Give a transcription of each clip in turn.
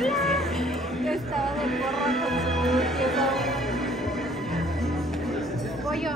Hola. Yo estaba de porra con su. Pollo.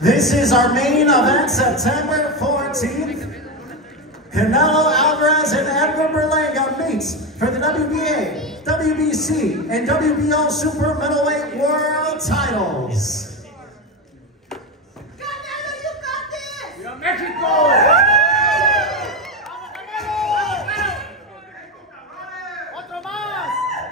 This is our main event, September 14th. Canelo Alvarez and Edgar Berlanga meets for the WBA, WBC, and WBO Super Middleweight World Titles.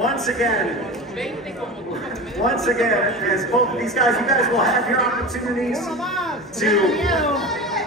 Once again, once again, as both of these guys, you guys will have your opportunities to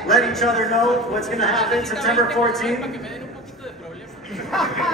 let each other know what's going to happen September 14th.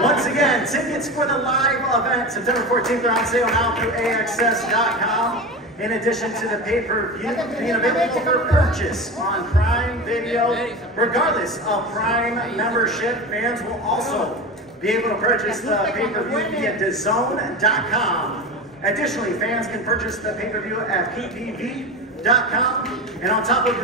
Once again, tickets for the live event September 14th are on sale now through AXS.com. In addition to the pay-per-view being available for purchase on Prime Video, regardless of Prime membership, fans will also be able to purchase the pay-per-view via DAZN.com. Additionally, fans can purchase the pay-per-view at PPV.com. And on top of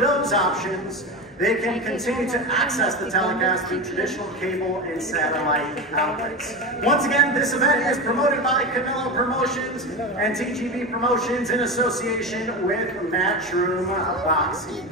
those options, they can continue to access the telecast through traditional cable and satellite outlets. Once again, this event is promoted by Canelo Promotions and TGB Promotions in association with Matchroom Boxing.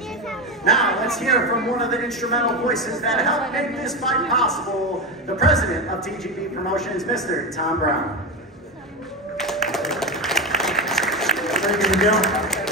Now, let's hear from one of the instrumental voices that helped make this fight possible, the president of TGB Promotions, Mr. Tom Brown. Thank you, Miguel.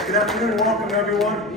Good afternoon, and welcome everyone.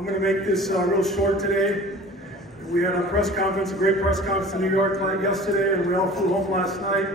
I'm going to make this uh, real short today. We had a press conference, a great press conference in New York yesterday, and we all flew home last night.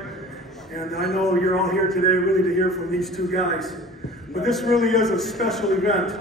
And I know you're all here today really to hear from these two guys. But this really is a special event.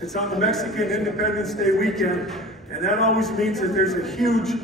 It's on the Mexican Independence Day weekend, and that always means that there's a huge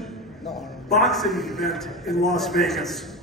boxing event in Las Vegas.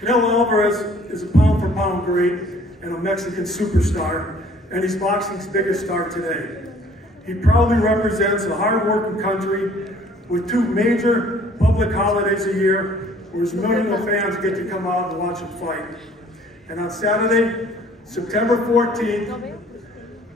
Canelo Alvarez is a pound for pound great and a Mexican superstar, and he's boxing's biggest star today. He proudly represents a hard-working country with two major public holidays a year where his millions of fans get to come out and watch him fight. And on Saturday, September 14th,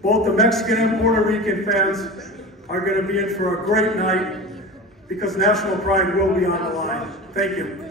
both the Mexican and Puerto Rican fans are going to be in for a great night because national pride will be on the line. Thank you.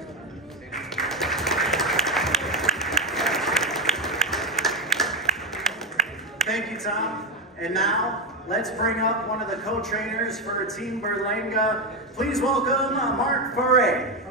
Thank you, Tom. And now, let's bring up one of the co-trainers for Team Berlanga. Please welcome Mark Foray. I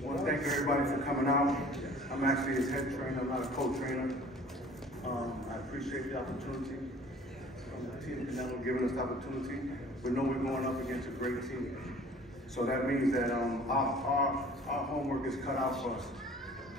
want to thank everybody for coming out. I'm actually his head trainer, I'm not a co-trainer. Um, I appreciate the opportunity from the team Canelo giving us the opportunity. We know we're going up against a great team. So that means that um, our, our homework is cut out for us.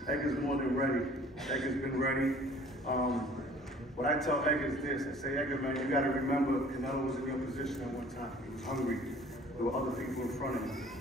Edgar's more than ready. Edgar's been ready. Um, what I tell Edgar is this, I say, Edgar, man, you gotta remember Canelo was in your position at one time. He was hungry. There were other people in front of him.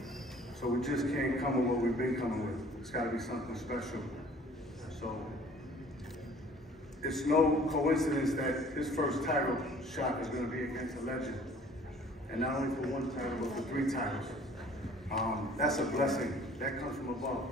So we just can't come with what we've been coming with. It's gotta be something special. So it's no coincidence that his first title shot is gonna be against a legend. And not only for one title, but for three titles. Um, that's a blessing. That comes from above.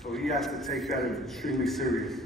So he has to take that extremely serious.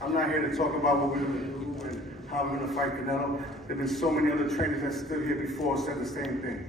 I'm not here to talk about what we're gonna do and how we're gonna fight Canelo. There've been so many other trainers that stood here before said the same thing.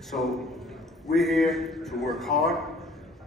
So we're here to work hard.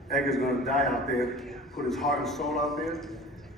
Edgar's gonna die out there, put his heart and soul out there,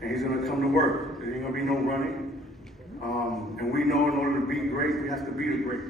and he's gonna come to work. There ain't gonna be no running. Um, and we know in order to be great, we have to be the great.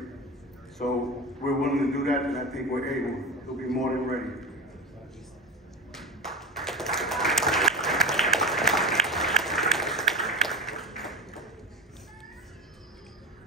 So we're willing to do that, and I think we're able. We'll be more than ready.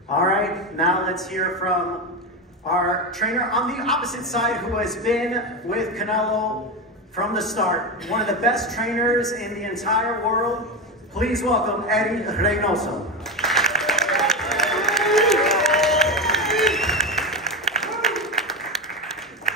All right, let's hear from our trainer on the opposite side who has been with Canelo from the start. One of the best trainers in the entire world. Please welcome Eddie Reynoso.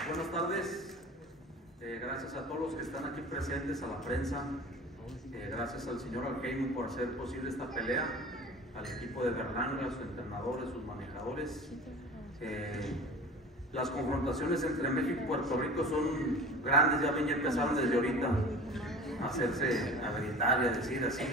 Buenas tardes. Eh, gracias a todos los que están aquí presentes, a la prensa. Eh, gracias al señor Al Haymon por hacer posible esta pelea, al equipo de Berlanga, sus entrenadores, sus manejadores. Eh, las confrontaciones entre México y Puerto Rico son grandes, ya ven, ya empezaron desde ahorita a hacerse, a gritar y a decir así.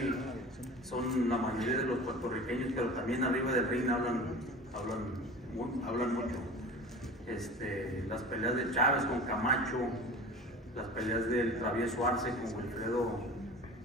Son la mayoría de los puertorriqueños, pero también arriba del ring hablan, hablan, hablan mucho. Este, las peleas de Chávez con Camacho, las peleas del Travieso Arce con Wilfredo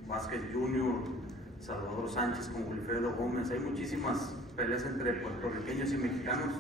Vázquez Jr., Salvador Sánchez con Wilfredo Gómez. Hay muchísimas peleas entre puertorriqueños y mexicanos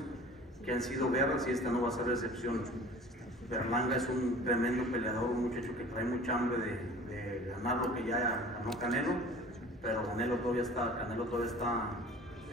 que han sido guerras y esta no va a ser la excepción. Berlanga es un tremendo peleador, un muchacho que trae mucha hambre de, ganar lo que ya ganó Canelo, pero Canelo todavía está, Canelo todavía está,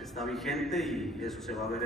está vigente y eso se va a ver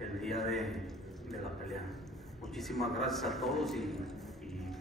el, día de, la pelea. Muchísimas gracias a todos y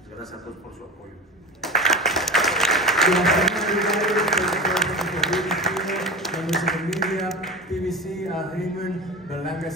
gracias a todos por su apoyo. The media, PBC,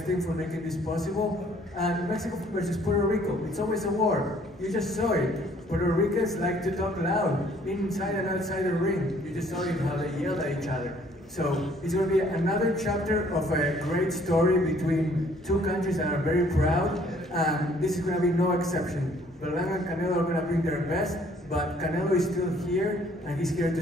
team for making this possible. And Mexico versus Puerto Rico, it's always a war. You just saw it. Puerto Ricans like to talk loud, inside and outside the ring. You just saw it, how they yelled at each other. So it's going to be another chapter of a great story between two countries that are very proud, and this is going to be no exception. Berlanga and Canelo are going to bring their best, but Canelo is still here, and he's here to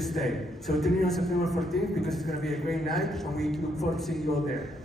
stay. So tune in on September 14th because it's going to be a great night, and we look forward to seeing you all there.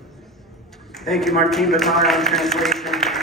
Thank you, Martin Batara on translation.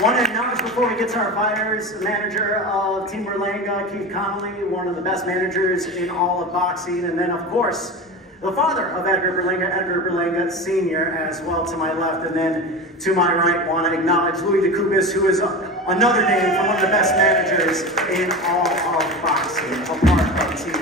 Want to before we get to our fighters, the manager of Team Berlanga, Keith Connolly, one of the best managers in all of boxing, and then of course, the father of Edgar Berlanga, Edgar Berlanga Sr. as well to my left, and then to my right, want to acknowledge Louis DeCubas, who is a, another name for one of the best managers in all of boxing, a part of Team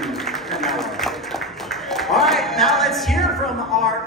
Canelo. All right, now let's hear from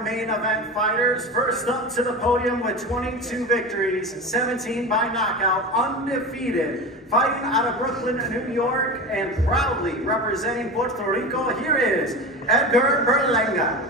main event fighters. First up to the podium with 22 victories, 17 by knockout, undefeated, fighting out of Brooklyn, New York, and proudly representing Puerto Rico. Here is Edgar Berlanga.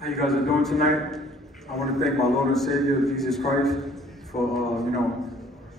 How you guys are doing tonight? I want to thank my Lord and Savior Jesus Christ for uh, you know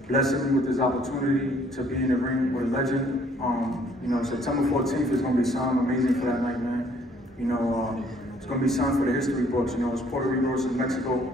blessing me with this opportunity to be in the ring with a legend. Um, you know, September 14th is going to be something amazing for that night, man. You know, um, it's going to be something for the history books. You know, it's Puerto Rico versus Mexico,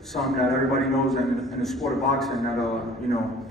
something that everybody knows in, in the sport of boxing that uh, you know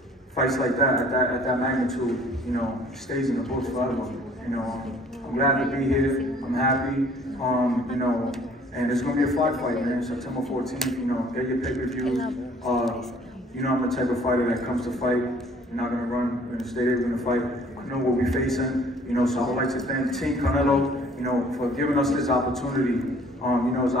fights like that at that at that magnitude, you know, stays in the books forever. You know, I'm glad to be here. I'm happy. Um, you know, and it's gonna be a flag fight, man. September 14th. You know, get your pay-per-views. Uh, you know, I'm the type of fighter that comes to fight. You're not gonna run. We're gonna stay there. We're gonna fight. Know what we're facing. You know, so I would like to thank Team Canelo. You know, for giving us this opportunity. Um, you know, it's an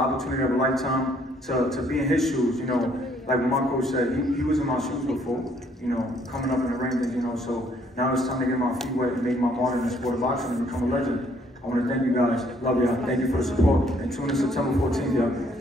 opportunity of a lifetime to, to be in his shoes. You know, like my coach said, he, he was in my shoes before. You know, coming up in the rankings. You know, so now it's time to get my feet wet and make my mark in the sport of boxing and become a legend. I want to thank you guys. Love y'all. Thank you for the support. And tune in September 14th, y'all.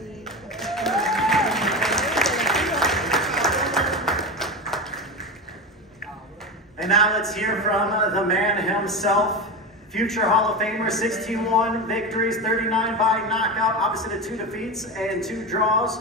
And now let's hear from uh, the man himself, future Hall of Famer, 16-1 victories, 39 by knockout, opposite of two defeats and two draws.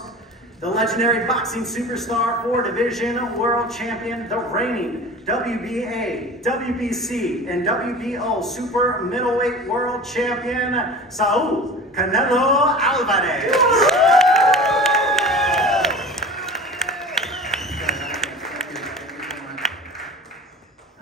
The legendary boxing superstar, four division world champion, the reigning WBA, WBC, and WBO super middleweight world champion, Saul Canelo Alvarez.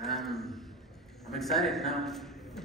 Um, I'm excited now.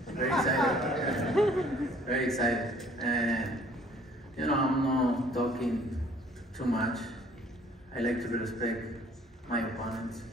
Very excited. Very excited. And you know, I'm not talking too I like to respect my opponents,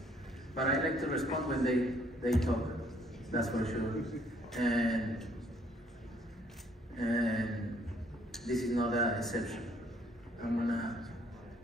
but I like to respond when they they talk. That's for sure. And and this is not an exception. I'm gonna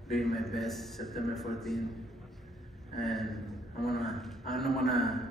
bring my best September 14th, and I'm gonna I'm gonna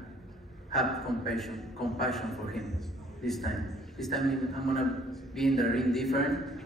have compassion compassion for him this time. This time I'm gonna be in the ring different.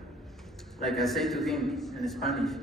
Like I say to him in Spanish,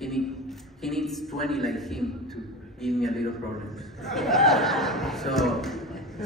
he need, he needs 20 like him to give me a little problems. so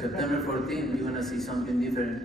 September 14th, you're gonna see something different.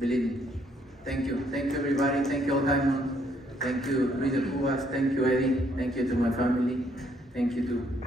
Believe me. Thank you. Thank you everybody. Thank you all Haymon. Thank you de Cubas. Thank you Eddie. Thank you to my family. Thank you to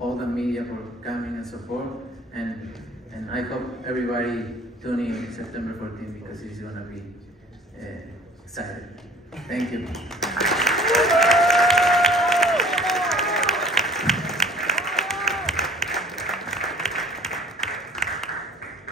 all the media for coming and support. And and I hope everybody tune in September 14th because it's gonna be uh, exciting. Thank you.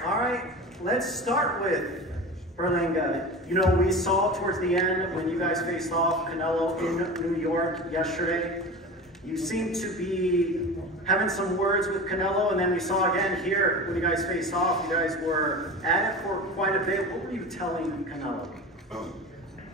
All right, let's start with Berlanga. You know, we saw towards the end when you guys faced off Canelo in New York yesterday. You seemed to be having some words with Canelo, and then we saw again here when you guys faced off. You guys were at it for quite a bit. What were you telling Canelo?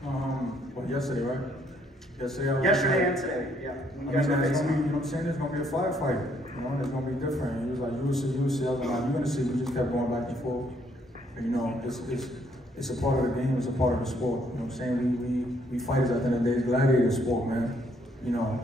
Um, well, yesterday, right? Yesterday, I was Yesterday and today, yeah. When I you guys mean, gonna be, you know what I'm saying? It's gonna be a firefight. You know, it's gonna be different. He was like, you see, you see, I was like, you gonna see. We just kept going back and forth. And, you know, it's it's it's a part of the game. It's a part of the sport. You know what I'm saying? We we we fighters at the end of the day. It's gladiator sport, man. You know,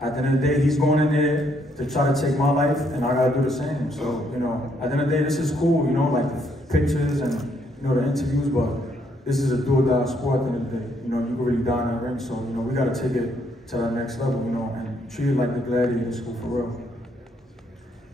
at the end of the day, he's going in there to try to take my life, and I gotta do the same. So, you know, at the end of the day, this is cool. You know, like the pictures and you know the interviews, but this is a do or die sport at the end of the day. You know, you can really die in that ring. So, you know, we gotta take it to that next level. You know, and treat it like the gladiator school for real.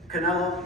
Canelo,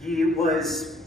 he was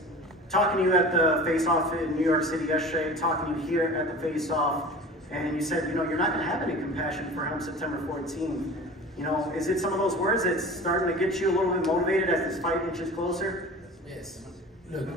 talking to you at the face-off in New York City yesterday, talking to you here at the face-off, and you said, you know, you're not going to have any compassion for him September 14th. You know, is it some of those words that's starting to get you a little bit motivated as this fight inches closer? Yes. Look,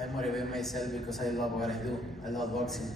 I motivate myself because I love what I do. I love boxing.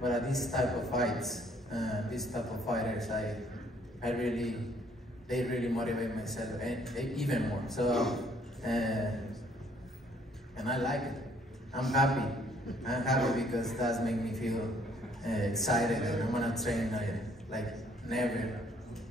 But at this type of fights, uh, this type of fighters, I, I really, they really motivate myself and and even more. So, uh, and I like it. I'm happy. I'm happy because that make me feel uh, excited and I'm gonna train uh, like never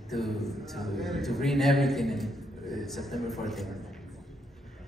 to to to bring everything in uh, September 14th.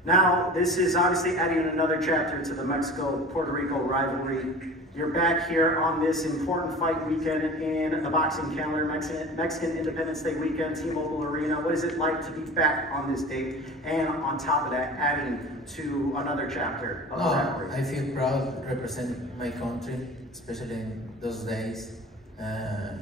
Now, this is obviously adding another chapter to the Mexico-Puerto Rico rivalry. You're back here on this important fight weekend in the boxing calendar, Mexican, Mexican Independence Day weekend, T-Mobile Arena. What is it like to be back on this date? And on top of that, adding to another chapter of the No, rivalry. I feel proud to represent my country, especially in those days. Uh,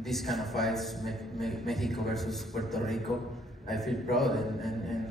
these kind of fights, Me- Me- Mexico versus Puerto Rico, I feel proud and, and, and,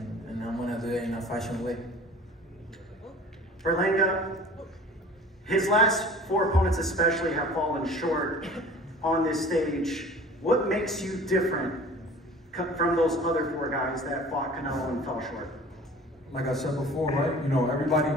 and I'm gonna do it in a fashion way. Berlanga, his last four opponents especially have fallen short on this stage. What makes you different from those other four guys that fought Canelo and fell short? like I said before, right? You know, everybody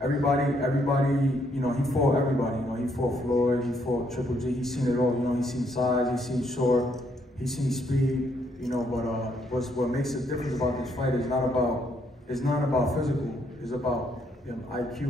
everybody, everybody, you know, he fought everybody. You know, he fought Floyd, he fought Triple G. He's seen it all. You know, he's seen size, he's seen short, he's seen speed. You know, but uh, what's, what makes the difference about this fight is not about it's not about physical. It's about you know, IQ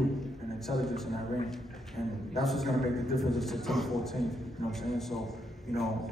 and intelligence in that ring, and that's what's gonna make the difference in September 14th. You know what I'm saying? So, you know,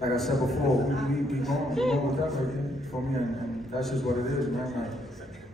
like I said before, we we, we going, we with that right there for me, and, and that's just what it is, man. Like,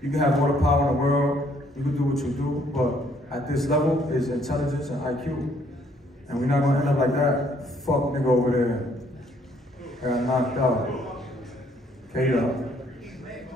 you can have all the power in the world, you can do what you do, but at this level is intelligence and IQ. And we're not gonna end up like that. Fuck nigga over there. Got knocked out. K up.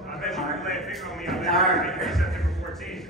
I bet you can lay a finger on me. I bet you All can make it September 14th.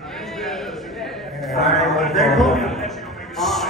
All right, they're both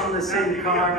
on the same card.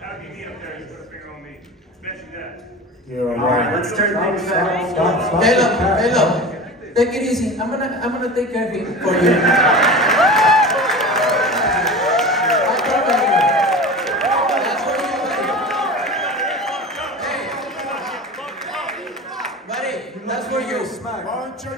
That'd be me up there. You put a finger on me. Bet you that. Yeah, All right, let's turn things back. Stop, stop. Caleb, Caleb, take it easy. I'm gonna, I'm gonna take care of it for you. I promise you. That's for you, buddy. Hey. Buddy, that's for you.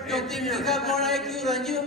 You think we got more IQ than you?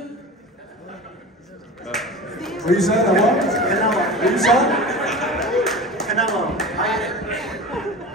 What you said? What? Canelo. What you said? Canelo.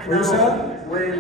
What you said? When,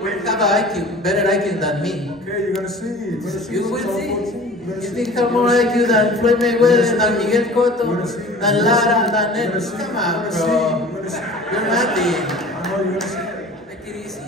when, Have an IQ, better IQ than me. Okay, you're gonna see. You're gonna see. You will see. 14th. You're gonna You see. think have more IQ than Floyd Mayweather, than Miguel Cotto, You're gonna see. than Lara, than You're Ed? gonna see. Come on, bro. You're gonna see. You're nothing. I know you're gonna see. Take it easy.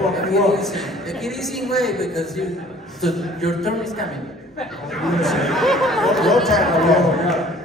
Fuck it easy. Take it easy way because you, so your turn is coming. Your time.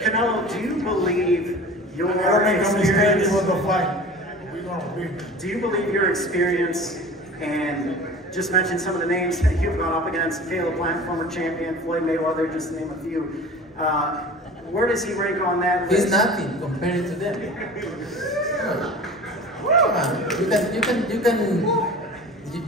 Canelo, do you believe your I don't think I'm standing experience? with the fight. We gonna be. Do you believe your experience and just mention some of the names that you've gone up against, Caleb Plant, former champion, Floyd Mayweather, just to name a few. Uh, where does he rank on that list? He's nothing compared to them. Come on. Come on. You can, you can, you can, you,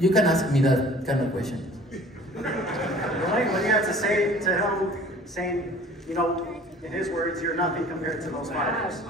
you can ask me that kind of question. Right? What do you have to say to him, saying, you know, in his words, you're nothing compared to those fighters?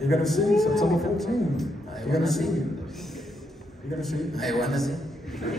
You're gonna see September 14th. I You're gonna see. see. You're gonna see. I wanna see. You're,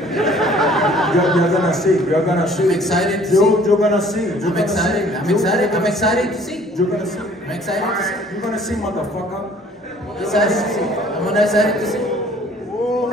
you're gonna see. You're gonna see. I'm excited to You're, you're gonna see. You're I'm gonna excited. see. I'm You're excited. I'm excited to see. You're gonna see. I'm excited to see. You're gonna see, motherfucker. I'm excited to see. I'm excited to see.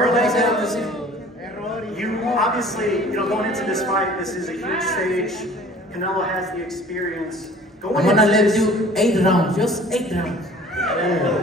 I'm excited to see. You obviously, you know, going into this fight, this is a huge stage. Canelo has the experience. Going I'm gonna let you eight rounds, just eight rounds.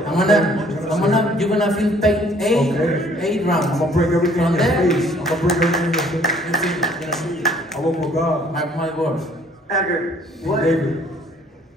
I'm gonna, I'm gonna, you're gonna feel pain eight, Okay. eight rounds. I'm gonna break everything From in your there, face. I'm gonna break everything in your face. you see, You're gonna see. I work with God. mark my words. Edgar, what, David.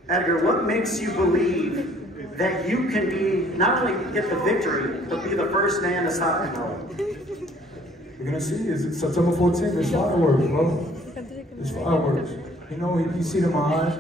Edgar, what makes you believe that you can be, not only get the victory, but be the first man to stop Canelo? You're gonna see. Is it's September 14th. It's fireworks, bro. It's fireworks. You know, you, you see it in my eyes.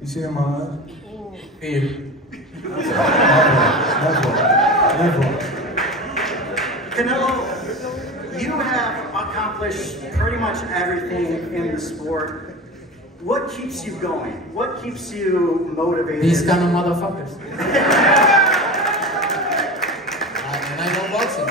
You see them in my eyes. Fear. Never. Never. Canelo, you have accomplished pretty much everything in the sport. What keeps you going? What keeps you motivated? These kind of motherfuckers. I- and I know boxing.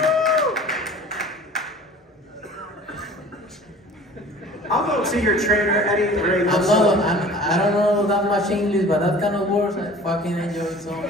I'll go to your trainer, Eddie I'm not, Reynoso. I'm, I don't know that much English, but that kind of words I fucking enjoy it so. I'm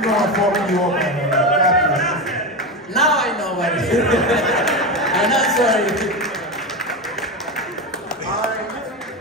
gonna fuck you up, man. Now I know what it is. I'm not sorry. Uh,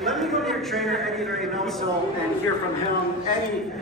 let me go to your trainer, Eddie Reynoso, and hear from him. Eddie,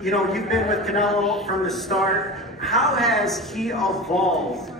you know, you've been with Canelo from the start. How has he evolved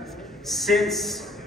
since,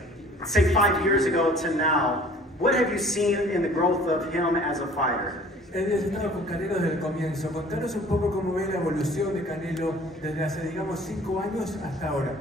say, five years ago to now? What have you seen in the growth of him as a fighter? He estado con Canelo desde el comienzo. Contanos un poco cómo ve la evolución de Canelo desde hace, digamos, cinco años hasta ahora.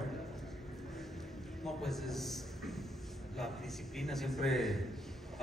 No, pues es la disciplina siempre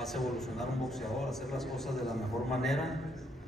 hace evolucionar un boxeador, hacer las cosas de la mejor manera,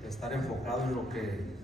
estar enfocado en lo que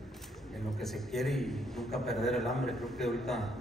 en lo que se quiere y nunca perder el hambre. Creo que ahorita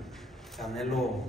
Canelo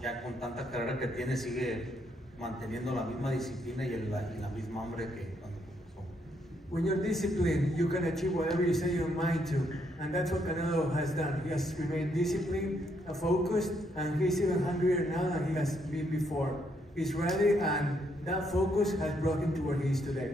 ya con tanta carrera que tiene sigue manteniendo la misma disciplina y, el- la, y la misma hambre que cuando comenzó. When you're disciplined, you can achieve whatever you set your mind to. And that's what Canelo has done. He has remained disciplined, uh, focused, and he's even hungrier now than he has been before. He's ready, and that focus has brought him to where he is today.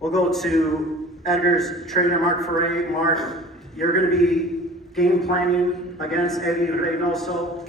We'll go to Edgar's trainer, Mark Ferre. Mark, you're going to be game planning against Eddie Reynoso.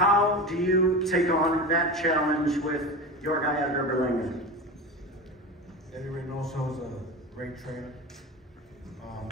How do you take on that challenge with your guy, Edgar Berlanga? Eddie Reynoso is a great trainer, um,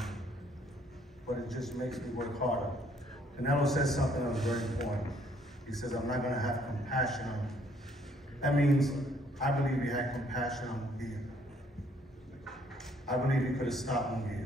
but it just makes me work harder. Canelo says something that was very important. He says, I'm not going to have compassion on him. That means I believe he had compassion on Munguia. I believe he could have stopped Munguia.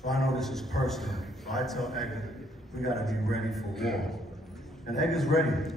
So I know this is personal. So I tell Edgar, we got to be ready for war. And Edgar's ready. I'm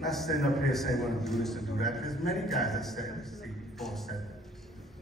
not sitting up here saying we're going to do this and do that. There's many guys that say, let's see, Paul said,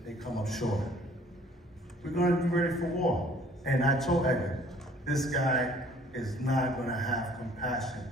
they come up short. We're going to be ready for war. And I told Edgar, this guy is not going to have compassion.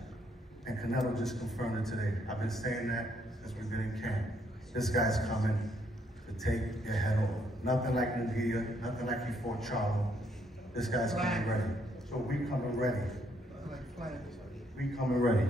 And Canelo just confirmed it today. I've been saying that since we've been in camp. This guy's coming to take your head off. Nothing like Munguia, nothing like he fought Charlo. This guy's coming ready. So we coming ready. We coming ready.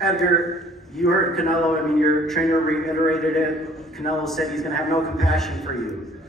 Edgar, you heard Canelo. I mean, your trainer reiterated it. Canelo said he's going to have no compassion for you.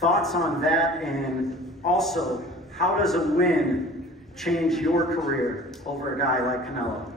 Thoughts on that, and also, how does a win change your career over a guy like Canelo?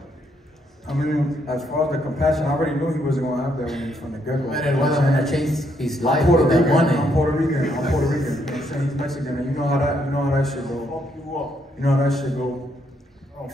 I mean, as far as the compassion, I already knew he wasn't going to have that when from the get-go. Matter whether I'm gonna change his life I'm Puerto with that Rican. money. I'm Puerto Rican. I'm Puerto Rican. You know what I'm saying? He's Mexican, and you know how that, you know how that shit go. You know how that shit go.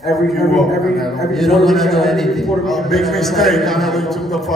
Every, every, every, every You don't Puerto wanna Rican- do every anything. Puerto Rican-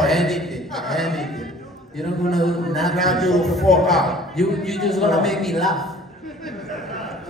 Anything, anything. You don't gonna do nothing. Not you to fork out. You, you just gonna make me laugh.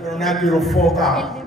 You're not going to fork out.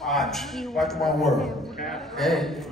Watch. Watch my word. Hey.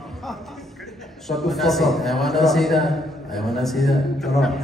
Shut the Wanna fuck see- up. I wanna see that. I wanna see that. Shut up.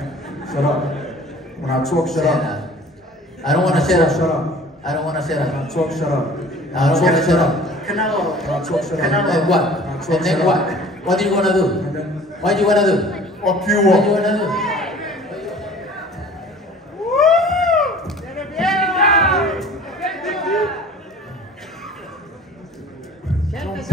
Shut up. When I talk, shut up. I don't wanna When I shut up. Shut up. I don't wanna shut up. Talk, shut up. I don't wanna shut up. Canelo. When I talk, shut up. And what? And then what? What do you wanna do? What do you wanna do? Fuck you What do you wanna do?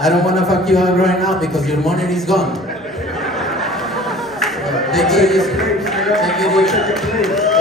I don't wanna fuck you up right now because your money is gone. So, Take it easy. Take it easy. Take it easy.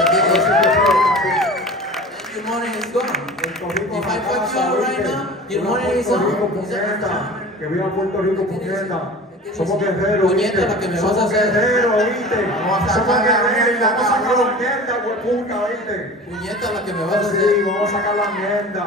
Money is gone. If I fuck you up right now, your money is gone. Que viva Puerto Rico, puñeta. Somos guerreros, Puñeta, ¿viste? lo que me vas a Somos hacer. guerreros, ¿viste? Vamos a Somos sacar la guerreros, mierda, vamos a sacar la mierda, hueputa, ¿viste? Puñeta la que me vas a Sí, hacer. vamos a sacar la mierda.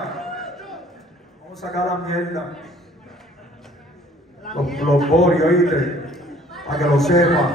Vamos a sacar la mierda. Los, los borios, ¿viste? Para que lo sepa.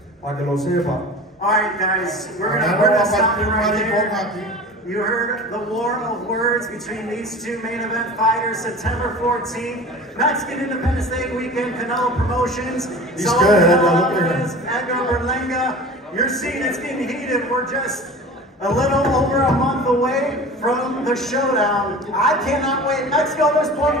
Para que lo sepa. All right, guys, we're gonna, we're gonna stop it right there. You heard the war of words between these two main event fighters, September 14th, Mexican Independence Day weekend, Canelo Promotions. He's Saul good, Canelo look. Alvarez, Edgar Berlanga. You're seeing it's getting heated. We're just a little over a month away from the showdown. I cannot wait. Mexico versus Puerto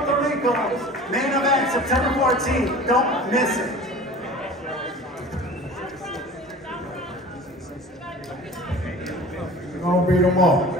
Rico. Main event, September 14th. Don't miss it. We're going to beat them up.